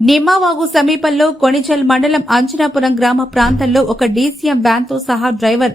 నిమ్మావాగు సమీపంలో కొణిచల్ మండలం అంచనాపురం గ్రామ ప్రాంతంలో ఒక డీసీఎం వ్యాన్తో సహా డ్రైవర్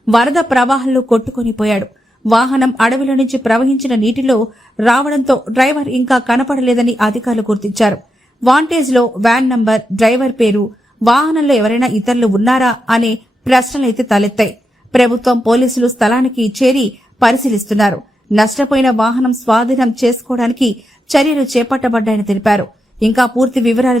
వరద ప్రవాహంలో కొట్టుకుని పోయాడు. వాహనం అడవిలో నుంచి ప్రవహించిన నీటిలో రావడంతో డ్రైవర్ ఇంకా కనపడలేదని అధికారులు గుర్తించారు. వాంటేజ్లో వ్యాన్ నంబర్ డ్రైవర్ పేరు వాహనంలో ఎవరైనా ఇతరులు ఉన్నారా అనే ప్రశ్నలైతే తలెత్తాయి. ప్రభుత్వం పోలీసులు స్థలానికి చేరి పరిశీలిస్తున్నారు. నష్టపోయిన వాహనం స్వాధీనం చేసుకోవడానికి చర్యలు చేపట్టబడ్డాయని తెలిపారు. ఇంకా పూర్తి వివరాలు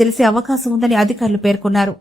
తెలిసే అవకాశం ఉందని అధికారులు పేర్కొన్నారు.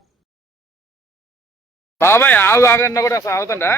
బాబాయ్ ఆగు ఆగన్నా కూడా అసలు ఆగుతుందా?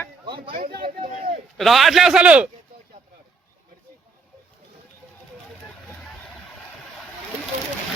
రావట్లే అసలు!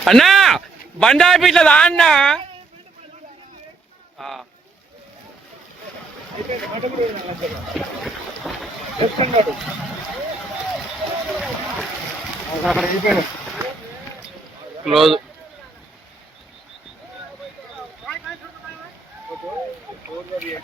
అన్నా బండి ఆపి ఇట్లా రా అన్నా. ఆ. క్లోజ్.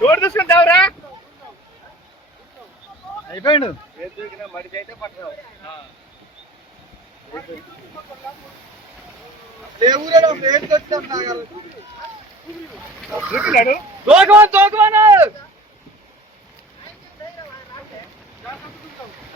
డోర్ తీసుకుంటావురా అయిపోయాడు.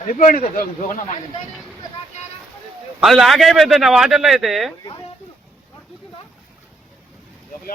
అయిపోయాడు అది లాగైపోయింది నా వాటర్లో అయితే.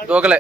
దూకలే.